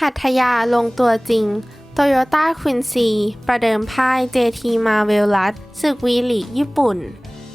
หัตถยาลงตัวจริง โตโยต้าควินซี ประเดิมพ่าย JT Marvel รัฐศึกวีลีกญี่ปุ่น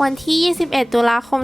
วันที่ 21 ตุลาคม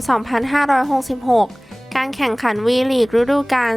2566 การแข่งขันวีลีกฤดูกาล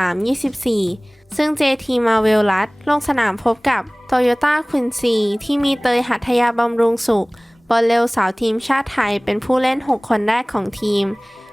2023-24 ซึ่ง JT Marvel รัฐลงสนามพบกับ Toyota Quincy ที่มีเตยหัตถยาบำรุงสุข บอลเร็วสาวทีมชาติไทยเป็นผู้เล่น 6 คนแรกของทีม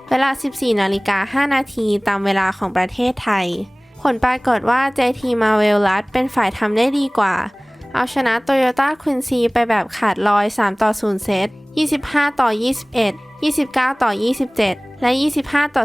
เวลา 14 นาฬิกา 5 นาทีตามเวลาของประเทศไทย ผลปรากฏว่า JT Marvel รัฐเป็นฝ่ายทำได้ดีกว่า เอาชนะ Toyota Quincy ไปแบบขาดลอย 3 ต่อ 0 เซต 25 ต่อ 21 29 ต่อ 27 และ 25 ต่อ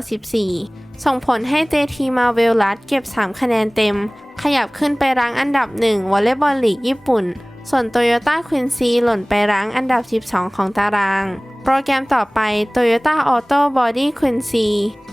14 ส่งผลให้ JT Marvel รัฐเก็บ 3 คะแนนเต็ม ขยับขึ้นไปรั้งอันดับ 1 วอลเลย์บอลลีกญี่ปุ่น ส่วน Toyota Quincy หล่นไปรั้งอันดับ 12 ของตาราง โปรแกรมต่อไป Toyota Auto Body Quincy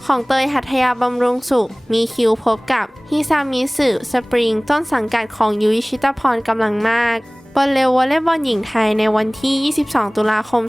ของเตยหัตถยาบำรุงสุข มีคิวพบกับฮิซามิสึสปริง ต้นสังกัดของยุ้ยชิตาพรกำลังมากบอลเร็ววอลเลย์บอลหญิงไทยในวันที่ 22 ตุลาคม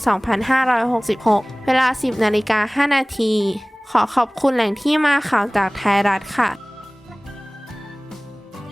2566 เวลา 10 นาฬิกา 5 นาที ขอขอบคุณแหล่งที่มาข่าวจากไทยรัฐค่ะ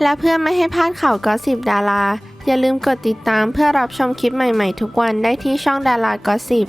และเพื่อไม่ให้พลาดข่าวก็สิบดารา อย่าลืมกดติดตามเพื่อรับชมคลิปใหม่ๆ ทุกวันได้ที่ช่องดารากอสิบ